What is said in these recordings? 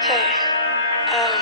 Hey, um,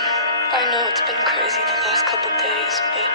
I know it's been crazy the last couple days, but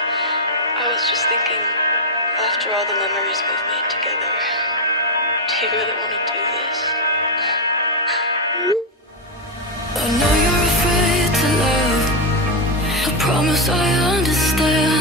I was just thinking, after all the memories we've made together, do you really want to do this? I know you're afraid to love. I promise I understand.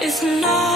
It's not